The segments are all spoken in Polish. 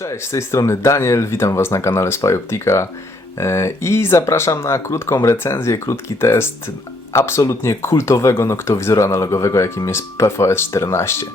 Cześć, z tej strony Daniel, witam Was na kanale Spy Optica e, i zapraszam na krótką recenzję, krótki test absolutnie kultowego noktowizora analogowego, jakim jest PVS 14.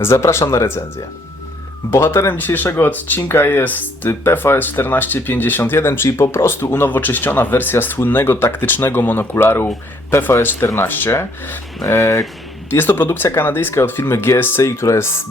Zapraszam na recenzję. Bohaterem dzisiejszego odcinka jest PVS 1451, czyli po prostu unowocześniona wersja słynnego taktycznego monokularu PVS 14. E, Jest to produkcja kanadyjska od firmy GSCI, która jest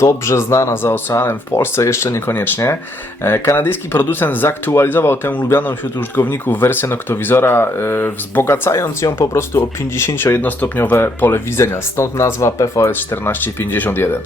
dobrze znana za oceanem, w Polsce jeszcze niekoniecznie. E, Kanadyjski producent zaktualizował tę ulubioną wśród użytkowników wersję noktowizora, e, wzbogacając ją po prostu o 51-stopniowe pole widzenia, stąd nazwa PVS 1451.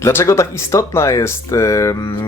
Dlaczego tak istotna jest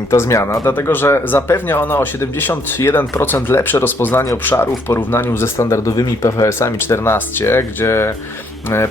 ta zmiana? Dlatego, że zapewnia ona o 71% lepsze rozpoznanie obszaru w porównaniu ze standardowymi PVS-ami 14, gdzie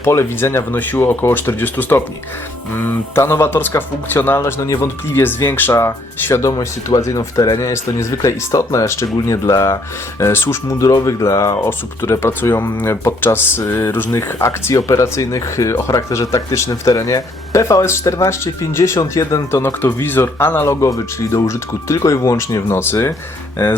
pole widzenia wynosiło około 40 stopni. Mm, Ta nowatorska funkcjonalność no niewątpliwie zwiększa świadomość sytuacyjną w terenie. Jest to niezwykle istotne, szczególnie dla e, służb mundurowych, dla osób, które pracują e, podczas e, różnych akcji operacyjnych e, o charakterze taktycznym w terenie. PVS 1451 to noktowizor analogowy, czyli do użytku tylko i wyłącznie w nocy. E,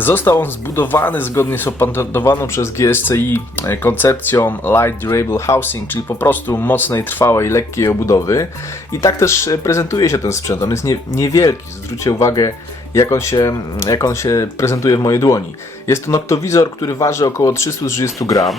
Został on zbudowany zgodnie z opatentowaną przez GSCI e, koncepcją Light Durable Housing, czyli po prostu mocnej, trwałej, lekkiej obudowy. I tak też e, prezentuje się ten sprzęt. On jest nie, niewielki. Zwróćcie uwagę, jak on, się, jak on się prezentuje w mojej dłoni. Jest to noktowizor, który waży około 330 gram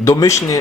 domyślnie,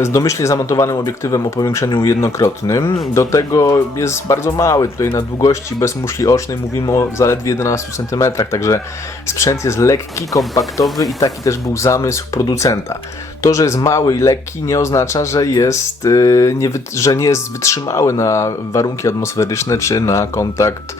e, z domyślnie zamontowanym obiektywem o powiększeniu jednokrotnym. Do tego jest bardzo mały, tutaj na długości bez muszli ocznej mówimy o zaledwie 11 cm, także sprzęt jest lekki, kompaktowy i taki też był zamysł producenta. To, że jest mały i lekki nie oznacza, że, jest, e, nie, że nie jest wytrzymały na warunki atmosferyczne czy na kontakt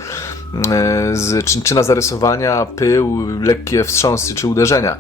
e, z, czy, czy na zarysowania, pył, lekkie wstrząsy czy uderzenia.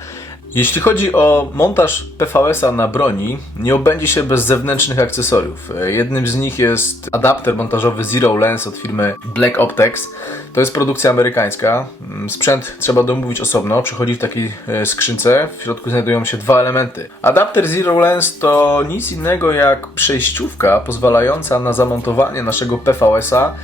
Jeśli chodzi o montaż PVS-a na broni, nie obędzie się bez zewnętrznych akcesoriów. E, Jednym z nich jest adapter montażowy Zero Lens od firmy Black Optics. To jest produkcja amerykańska. Mm, Sprzęt trzeba domówić osobno, przychodzi w takiej e, skrzynce. W środku znajdują się dwa elementy. Adapter Zero Lens to nic innego jak przejściówka pozwalająca na zamontowanie naszego PVS-a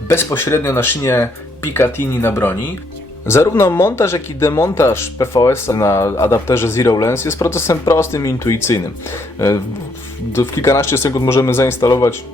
bezpośrednio na szynie Picatinny na broni. Zarówno montaż, jak i demontaż PVS na adapterze Zero Lens jest procesem prostym i intuicyjnym. W- kilkanaście sekund możemy zainstalować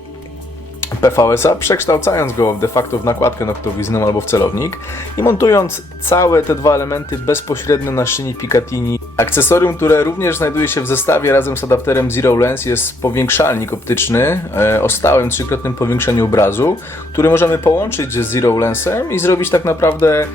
PVS-a, przekształcając go de facto w nakładkę noktowizyjną albo w celownik i montując całe te dwa elementy bezpośrednio na szyni Picatinny. Akcesorium, które również znajduje się w zestawie razem z adapterem Zero Lens jest powiększalnik optyczny e, o stałym trzykrotnym powiększeniu obrazu, który możemy połączyć z Zero Lensem i zrobić tak naprawdę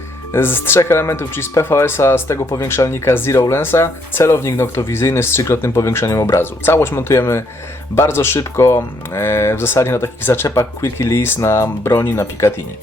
z trzech elementów, czyli z PVS-a, z tego powiększalnika Zero Lensa, celownik noktowizyjny z trzykrotnym powiększeniem obrazu. Całość montujemy bardzo szybko, e, w zasadzie na takich zaczepach Quick Release na broni na Picatinny.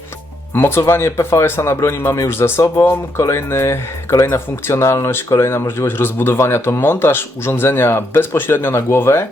Mocowanie PVS-a na broni mamy już za sobą. Kolejny, kolejna funkcjonalność, kolejna możliwość rozbudowania to montaż urządzenia bezpośrednio na głowę.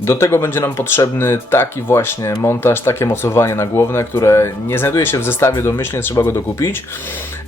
Do tego będzie nam potrzebny taki właśnie montaż, takie mocowanie nagłowne, które nie znajduje się w zestawie domyślnie, trzeba go dokupić.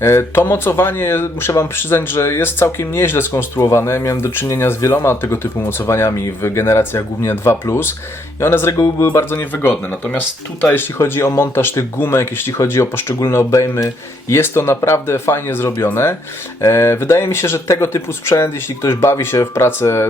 E, To mocowanie, muszę Wam przyznać, że jest całkiem nieźle skonstruowane. Miałem do czynienia z wieloma tego typu mocowaniami w generacjach głównie 2+, i one z reguły były bardzo niewygodne. Natomiast tutaj, jeśli chodzi o montaż tych gumek, jeśli chodzi o poszczególne obejmy, jest to naprawdę fajnie zrobione. E, Wydaje mi się, że tego typu sprzęt, jeśli ktoś bawi się w pracę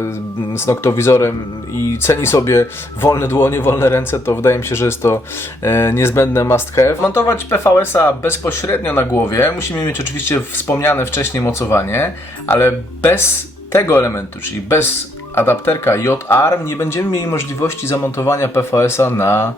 z noktowizorem i ceni sobie wolne dłonie, wolne ręce, to wydaje mi się, że jest to e, niezbędne must have. Montować PVS-a bezpośrednio na głowie musimy mieć oczywiście wspomniane wcześniej mocowanie, ale bez tego elementu, czyli bez adapterka J-Arm nie będziemy mieli możliwości zamontowania PVS-a na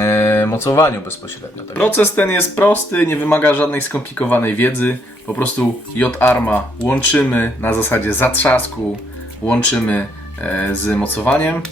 e, mocowaniu bezpośrednio. Tak. Proces ten jest prosty, nie wymaga żadnej skomplikowanej wiedzy. Po prostu J-Arma łączymy na zasadzie zatrzasku, łączymy e, z mocowaniem.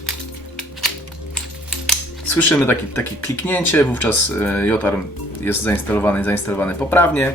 Słyszymy takie, takie kliknięcie, wówczas e, J-Arm jest zainstalowany i zainstalowany poprawnie.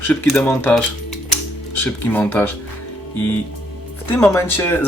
Szybki demontaż, szybki montaż i w tym momencie,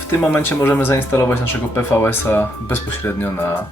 w tym momencie możemy zainstalować naszego PVS-a bezpośrednio na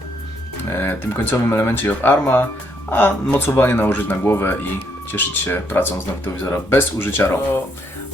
e, tym końcowym elemencie J-Arma, a mocowanie nałożyć na głowę i cieszyć się pracą z noktowizora bez użycia rąk.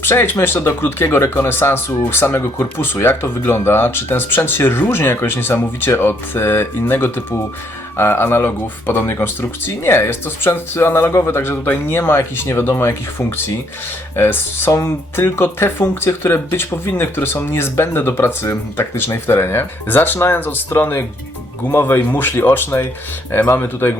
Przejdźmy jeszcze do krótkiego rekonesansu samego korpusu. Jak to wygląda? Czy ten sprzęt się różni jakoś niesamowicie od e, innego typu a, analogów podobnej konstrukcji. Nie, jest to sprzęt analogowy, także tutaj nie ma jakichś nie wiadomo jakich funkcji. E, Są tylko te funkcje, które być powinny, które są niezbędne do pracy taktycznej w terenie. Zaczynając od strony gumowej muszli ocznej, e, mamy tutaj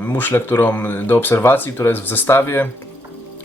muszlę, którą do obserwacji, która jest w zestawie.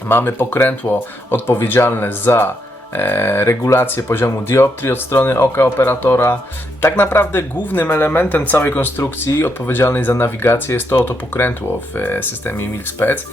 Mamy pokrętło odpowiedzialne za e, regulację poziomu dioptrii od strony oka operatora. Tak naprawdę głównym elementem całej konstrukcji odpowiedzialnej za nawigację jest to oto pokrętło w e, systemie MilSpec.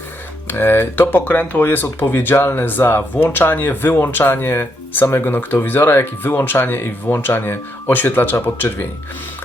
E, to pokrętło jest odpowiedzialne za włączanie, wyłączanie samego noktowizora, jak i wyłączanie i włączanie oświetlacza podczerwieni.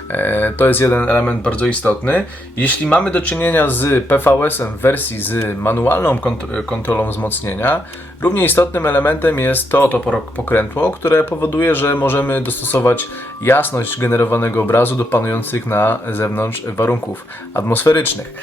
E, To jest jeden element bardzo istotny. Jeśli mamy do czynienia z PVS-em w wersji z manualną kont- kontrolą wzmocnienia, równie istotnym elementem jest to oto pokrętło, które powoduje, że możemy dostosować jasność generowanego obrazu do panujących na zewnątrz warunków atmosferycznych.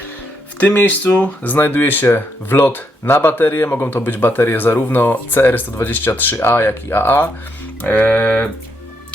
W tym miejscu znajduje się wlot na baterie. Mogą to być baterie zarówno CR123A, jak i AA. Eee,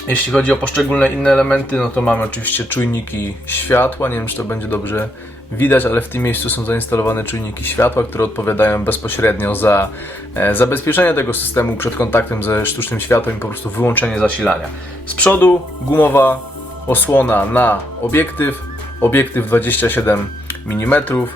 jeśli chodzi o poszczególne inne elementy, no to mamy oczywiście czujniki światła. Nie wiem, czy to będzie dobrze widać, ale w tym miejscu są zainstalowane czujniki światła, które odpowiadają bezpośrednio za e, zabezpieczenie tego systemu przed kontaktem ze sztucznym światłem i po prostu wyłączenie zasilania. Z przodu gumowa osłona na obiektyw, obiektyw 27 mm.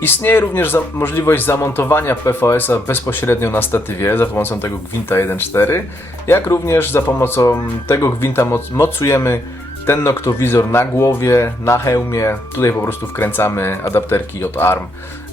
Istnieje również za możliwość zamontowania PVS-a bezpośrednio na statywie za pomocą tego gwinta 1.4, jak również za pomocą tego gwinta moc mocujemy ten noktowizor na głowie, na hełmie. Tutaj po prostu wkręcamy adapterki od ARM.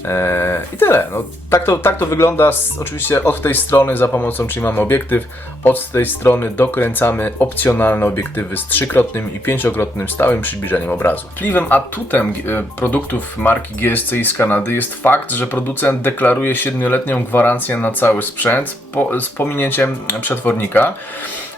Eee, I tyle. No, tak, to, tak to wygląda. Z, oczywiście od tej strony za pomocą, czyli mamy obiektyw, od tej strony dokręcamy opcjonalne obiektywy z trzykrotnym i pięciokrotnym stałym przybliżeniem obrazu. Pliwym atutem e, produktów marki GSCI z Kanady jest fakt, że producent deklaruje 7-letnią gwarancję na cały sprzęt po, z pominięciem przetwornika.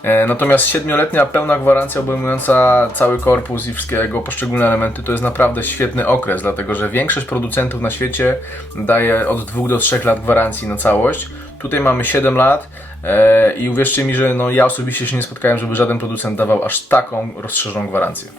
E, Natomiast 7-letnia pełna gwarancja obejmująca cały korpus i wszystkie jego poszczególne elementy to jest naprawdę świetny okres, dlatego że większość producentów na świecie daje od 2 do 3 lat gwarancji na całość. Tutaj mamy 7 lat e, i uwierzcie mi, że no, ja osobiście się nie spotkałem, żeby żaden producent dawał aż taką rozszerzoną gwarancję.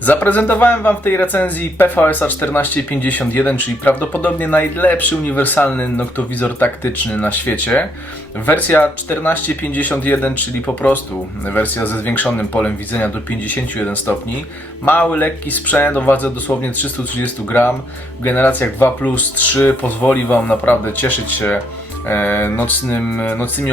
Zaprezentowałem Wam w tej recenzji PVSA 1451, czyli prawdopodobnie najlepszy uniwersalny noktowizor taktyczny na świecie. Wersja 1451, czyli po prostu wersja ze zwiększonym polem widzenia do 51 stopni. Mały, lekki sprzęt o wadze dosłownie 330 gram. W generacjach 2 plus 3 pozwoli Wam naprawdę cieszyć się e, nocnym, nocnymi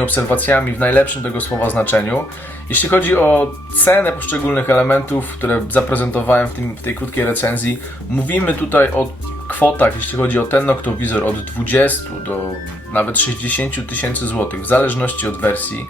obserwacjami w najlepszym tego słowa znaczeniu. Jeśli chodzi o cenę poszczególnych elementów, które zaprezentowałem w, tym, w tej krótkiej recenzji, mówimy tutaj o kwotach, jeśli chodzi o ten noktowizor, od 20 do nawet 60 tysięcy złotych, w zależności od wersji.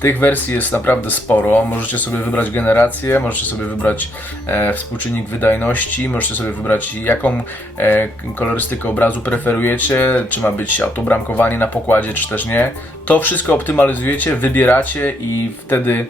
Tych wersji jest naprawdę sporo. Możecie sobie wybrać generację, możecie sobie wybrać e, współczynnik wydajności, możecie sobie wybrać jaką e, kolorystykę obrazu preferujecie, czy ma być autobramkowanie na pokładzie, czy też nie. To wszystko optymalizujecie, wybieracie i wtedy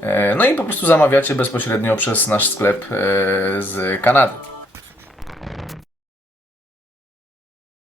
e, no i po prostu zamawiacie bezpośrednio przez nasz sklep e, z Kanady.